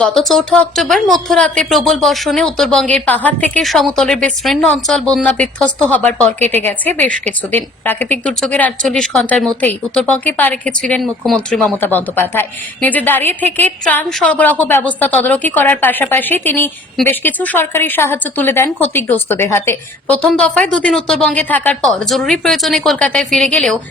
গত চৌঠা অক্টোবর মধ্যরাতে প্রবল বর্ষণে উত্তরবঙ্গের পাহাড় থেকে সমতলের বিস্তীর্ণ অঞ্চল বন্যা বিধ্বস্ত হবার পর কেটে গেছে বেশ কিছুদিন। প্রাকৃতিক দুর্যোগের আটচল্লিশ ঘণ্টার মধ্যেই উত্তরবঙ্গে পা রেখেছিলেন মুখ্যমন্ত্রী মমতা বন্দ্যোপাধ্যায়। নিজে দাঁড়িয়ে থেকে ত্রাণ সরবরাহ ব্যবস্থা তদারকি করার পাশাপাশি তিনি বেশ কিছু সরকারি সাহায্য তুলে দেন ক্ষতিগ্রস্তদের হাতে। প্রথম দফায় দুদিন উত্তরবঙ্গে থাকার পর জরুরি প্রয়োজনে কলকাতায় ফিরে গেলেও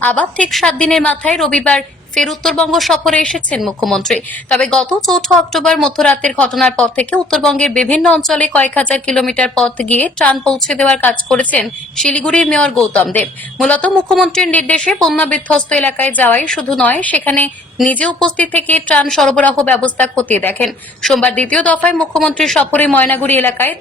আবার ঠিক সাত দিনের মাথায় রবিবার ফের উত্তরবঙ্গ সফরে এসেছেন মুখ্যমন্ত্রী। তবে গত চৌঠা অক্টোবর মধ্যরাতের ঘটনার পর থেকে উত্তরবঙ্গের বিভিন্ন অঞ্চলে কয়েক হাজার কিলোমিটার পথ গিয়ে ত্রাণ পৌঁছে দেওয়ার কাজ করেছেন শিলিগুড়ির মেয়র গৌতম দেব। মূলত মুখ্যমন্ত্রীর নির্দেশে বন্যা বিধ্বস্ত এলাকায় যাওয়াই শুধু নয়, সেখানে নিজে উপস্থিত থেকে ত্রাণ সরবরাহ ব্যবস্থা খতিয়ে দেখেন। সোমবার দ্বিতীয় দফায় মুখ্যমন্ত্রীর সফরে ময়নাগুড়ি এলাকায়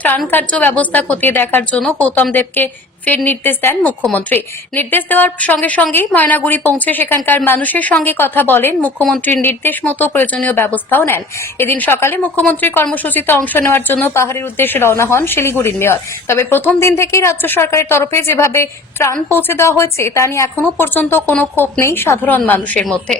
ত্রাণ কার্য ব্যবস্থা খতিয়ে দেখার জন্য গৌতম দেবকে ফের নির্দেশ দেন মুখ্যমন্ত্রী। নির্দেশ দেওয়ার সঙ্গে সঙ্গেই ময়নাগুড়ি পৌঁছে সেখানকার মানুষের সঙ্গে কথা বলেন মুখ্যমন্ত্রীর নির্দেশ মতো প্রয়োজনীয় ব্যবস্থাও নেন। এদিন সকালে মুখ্যমন্ত্রীর কর্মসূচিতে অংশ নেওয়ার জন্য পাহাড়ের উদ্দেশ্যে রওনা হন শিলিগুড়ির মেয়র। তবে প্রথম দিন থেকেই রাজ্য সরকারের তরফে যেভাবে ত্রাণ পৌঁছে দেওয়া হয়েছে, তা নিয়ে এখনও পর্যন্ত কোনো ক্ষোভ নেই সাধারণ মানুষের মধ্যে।